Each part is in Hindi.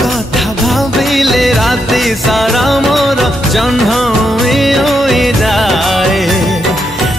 कथा भाविले राति सारा मोर जन्मे होए जाए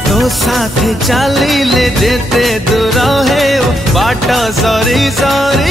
तो साथ चालीले जेते दूर है, बाट सरी सरी